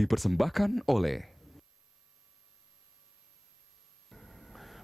dipersembahkan oleh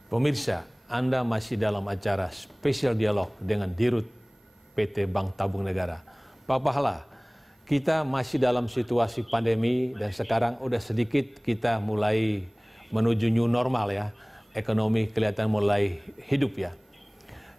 Pemirsa, Anda masih dalam acara spesial dialog dengan Dirut PT Bank Tabung Negara. Pak Pahala, kita masih dalam situasi pandemi dan sekarang udah sedikit kita mulai menuju new normal ya. Ekonomi kelihatan mulai hidup ya.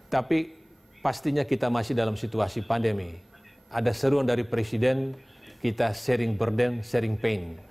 Tapi pastinya kita masih dalam situasi pandemi. Ada seruan dari Presiden, kita sharing burden, sharing pain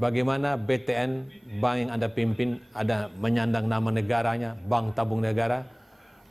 bagaimana BTN, bank yang Anda pimpin, ada menyandang nama negaranya, Bank Tabung Negara,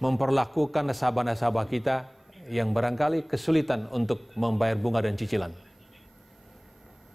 memperlakukan nasabah-nasabah kita yang barangkali kesulitan untuk membayar bunga dan cicilan.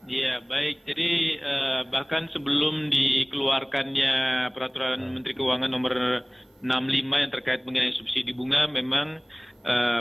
Ya, baik. Jadi eh, bahkan sebelum dikeluarkannya peraturan Menteri Keuangan nomor 65 yang terkait mengenai subsidi bunga, memang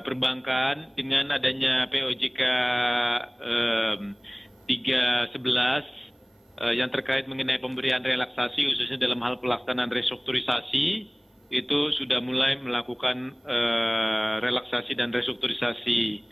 perbankan dengan adanya POJK eh, 311 uh, yang terkait mengenai pemberian relaksasi khususnya dalam hal pelaksanaan restrukturisasi itu sudah mulai melakukan uh, relaksasi dan restrukturisasi.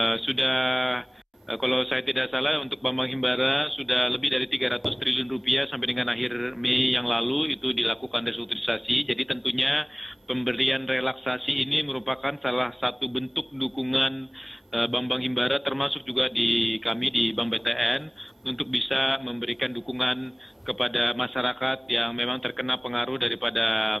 Sudah kalau saya tidak salah untuk Bambang Himbara sudah lebih dari 300 triliun rupiah sampai dengan akhir Mei yang lalu itu dilakukan restrukturisasi jadi tentunya pemberian relaksasi ini merupakan salah satu bentuk dukungan uh, Bambang Himbara termasuk juga di kami di Bank BTN untuk bisa memberikan dukungan kepada masyarakat yang memang terkena pengaruh daripada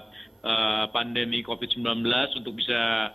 uh, pandemi COVID-19 untuk bisa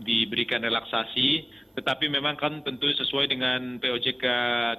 diberikan relaksasi. Tetapi memang kan tentu sesuai dengan POJK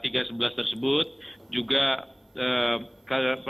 311 tersebut juga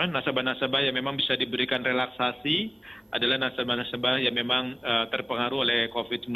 nasabah-nasabah yang memang bisa diberikan relaksasi adalah nasabah-nasabah yang memang uh, terpengaruh oleh COVID-19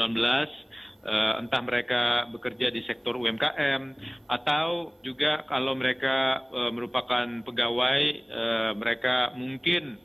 uh, entah mereka bekerja di sektor UMKM atau juga kalau mereka uh, merupakan pegawai uh, mereka mungkin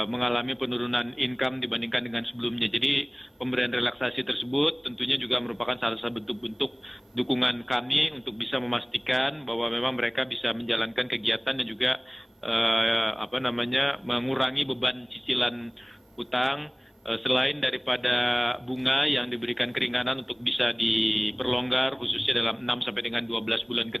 mengalami penurunan income dibandingkan dengan sebelumnya. Jadi pemberian relaksasi tersebut tentunya juga merupakan salah satu bentuk-bentuk dukungan kami untuk bisa memastikan bahwa memang mereka bisa menjalankan kegiatan dan juga uh, apa namanya mengurangi beban cicilan utang Eh, selain daripada bunga yang diberikan keringanan untuk bisa diperlonggar khususnya dalam 6 sampai dengan 12 bulan ke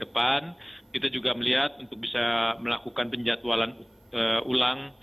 depan, kita juga melihat untuk bisa melakukan penjadwalan uh, ulang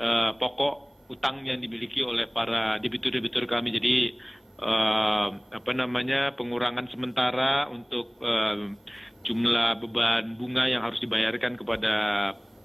uh, pokok utang yang dimiliki oleh para debitur-debitur kami. Jadi uh, apa namanya pengurangan sementara untuk uh, jumlah beban bunga yang harus dibayarkan kepada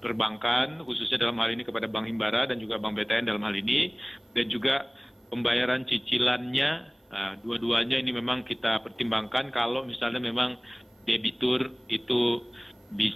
perbankan khususnya dalam hal ini kepada Bank Himbara dan juga Bank BTN dalam hal ini dan juga pembayaran cicilannya nah, dua-duanya ini memang kita pertimbangkan kalau misalnya memang debitur itu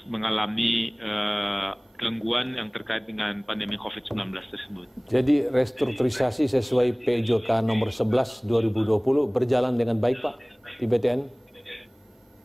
mengalami uh, gangguan yang terkait dengan pandemi COVID-19 tersebut. Jadi restrukturisasi sesuai PJK nomor 11 2020 berjalan dengan baik Pak di BTN?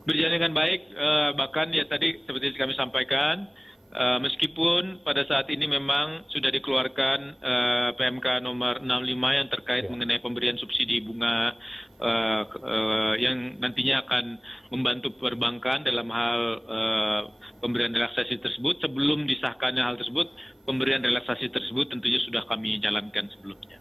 Berjalan dengan baik, uh, bahkan ya tadi seperti kami sampaikan, Uh, meskipun pada saat ini memang sudah dikeluarkan uh, eh, PMK nomor 65 yang terkait ya. mengenai pemberian subsidi bunga uh, uh, yang nantinya akan membantu perbankan dalam hal uh, pemberian relaksasi tersebut sebelum disahkannya hal tersebut pemberian relaksasi tersebut tentunya sudah kami jalankan sebelumnya.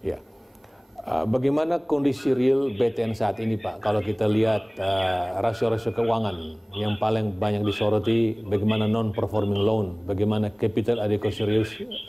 Ya. Uh, bagaimana kondisi real BTN saat ini Pak? Kalau kita lihat uh, rasio-rasio uh, keuangan yang paling banyak disoroti, bagaimana non-performing loan, bagaimana capital adequacy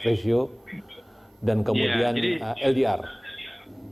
ratio, dan kemudian ya, jadi, uh, LDR.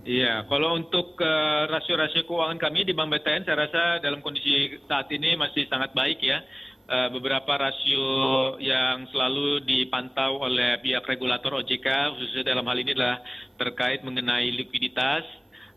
Iya, kalau untuk uh, rasio-rasio keuangan kami di Bank BTN, saya rasa dalam kondisi saat ini masih sangat baik ya. Eh, beberapa rasio yang selalu dipantau oleh pihak regulator OJK khususnya dalam hal ini adalah terkait mengenai likuiditas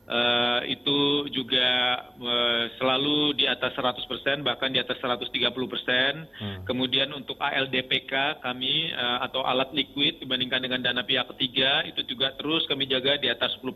uh, itu juga uh, selalu di atas 100% bahkan di atas 130%. Hmm. Kemudian untuk ALDPK kami uh, atau alat liquid dibandingkan dengan dana pihak ketiga itu juga terus kami jaga di atas 10%.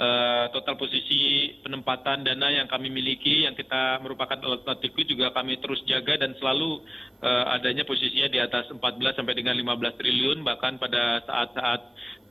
Uh, total posisi penempatan dana yang kami miliki yang kita merupakan liquid juga kami terus jaga dan selalu uh, adanya posisinya di atas 14 sampai dengan 15 triliun bahkan pada saat-saat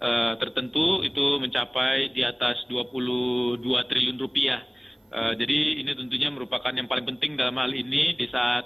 uh, tertentu itu mencapai di atas 22 triliun rupiah. Uh, jadi ini tentunya merupakan yang paling penting dalam hal ini di saat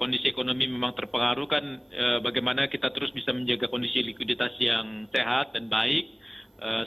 kondisi ekonomi memang terpengaruh kan bagaimana kita terus bisa menjaga kondisi likuiditas yang sehat dan baik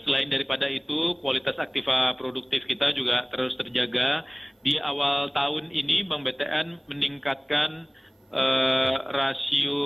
selain daripada itu, kualitas aktiva produktif kita juga terus terjaga. Di awal tahun ini, Bank BTN meningkatkan uh, rasio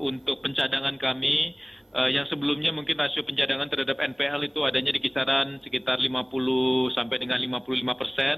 untuk pencadangan kami uh, yang sebelumnya mungkin rasio pencadangan terhadap NPL itu adanya di kisaran sekitar 50 sampai dengan 55 persen.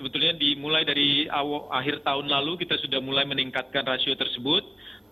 Sebetulnya dimulai dari awal, akhir tahun lalu kita sudah mulai meningkatkan rasio tersebut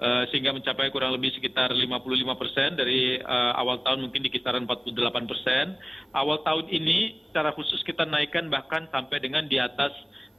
uh, sehingga mencapai kurang lebih sekitar 55 persen dari uh, awal tahun mungkin di kisaran 48 persen. Awal tahun ini secara khusus kita naikkan bahkan sampai dengan di atas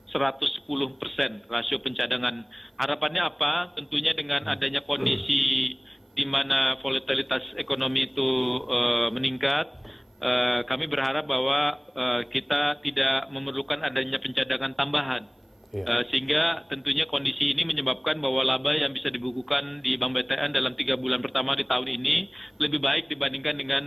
110 persen rasio pencadangan. Harapannya apa? Tentunya dengan adanya kondisi di mana volatilitas ekonomi itu uh, meningkat, uh, kami berharap bahwa uh, kita tidak memerlukan adanya pencadangan tambahan. Ya. Uh, sehingga tentunya kondisi ini menyebabkan bahwa laba yang bisa dibukukan di Bank BTN dalam tiga bulan pertama di tahun ini lebih baik dibandingkan dengan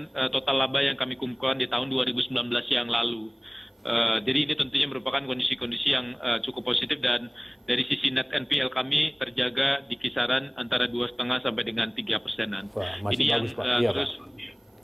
uh, total laba yang kami kumpulkan di tahun 2019 yang lalu. Uh, jadi ini tentunya merupakan kondisi-kondisi yang uh, cukup positif dan dari sisi net NPL kami terjaga di kisaran antara dua setengah sampai dengan tiga persenan. ini yang uh, iya, terus Pak.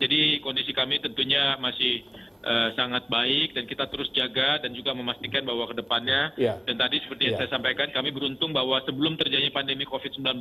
jadi kondisi kami tentunya masih uh, sangat baik dan kita terus jaga dan juga memastikan bahwa ke depannya ya. dan tadi seperti yang ya. saya sampaikan kami beruntung bahwa sebelum terjadi pandemi COVID-19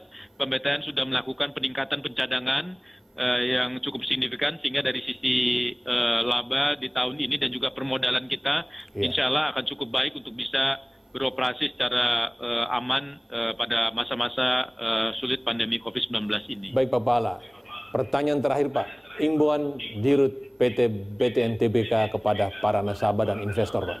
pemerintah sudah melakukan peningkatan pencadangan uh, yang cukup signifikan sehingga dari sisi uh, laba di tahun ini dan juga permodalan kita yeah. insya Allah akan cukup baik untuk bisa beroperasi secara uh, aman uh, pada masa-masa uh, sulit pandemi COVID-19 ini. Baik Pak Bala, pertanyaan terakhir Pak, imbauan dirut PT BTN TBK kepada para nasabah dan investor Pak.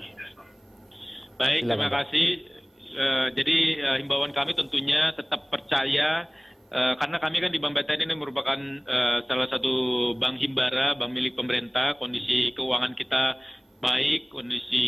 Baik, Silakan, terima kasih. Uh, jadi uh, himbauan kami tentunya tetap percaya Eh, karena kami kan di Bank BTN ini merupakan uh, salah satu bank himbara, bank milik pemerintah, kondisi keuangan kita baik, kondisi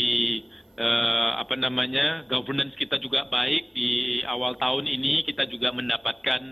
uh, apa namanya governance kita juga baik. Di awal tahun ini kita juga mendapatkan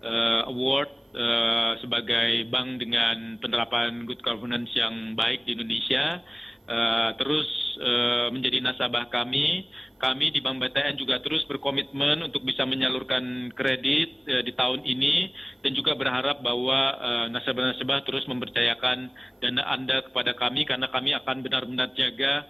uh, award uh, sebagai bank dengan penerapan good governance yang baik di Indonesia. Uh, terus uh, menjadi nasabah kami. Kami di Bank BTN juga terus berkomitmen untuk bisa menyalurkan kredit uh, di tahun ini. Dan juga berharap bahwa nasabah-nasabah terus mempercayakan dana Anda kepada kami karena kami akan benar-benar jaga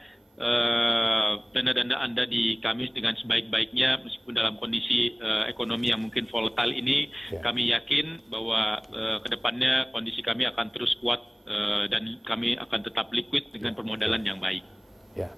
dana-dana Anda di kami dengan sebaik-baiknya meskipun dalam kondisi uh, ekonomi yang mungkin volatile ini ya. kami yakin bahwa uh, ke depannya kondisi kami akan terus kuat uh, dan kami akan tetap liquid dengan permodalan yang baik. Ya.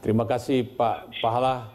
Terima kasih Pak Pahala.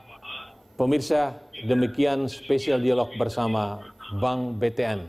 Pemirsa, demikian spesial dialog bersama Bank BTN.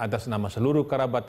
Atas nama seluruh kerabat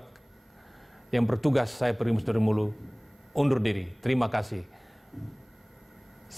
yang bertugas saya Primus Mulu undur diri. Terima kasih.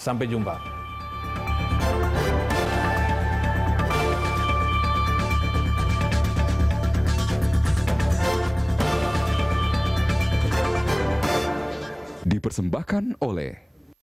Sampai jumpa. Dipersembahkan oleh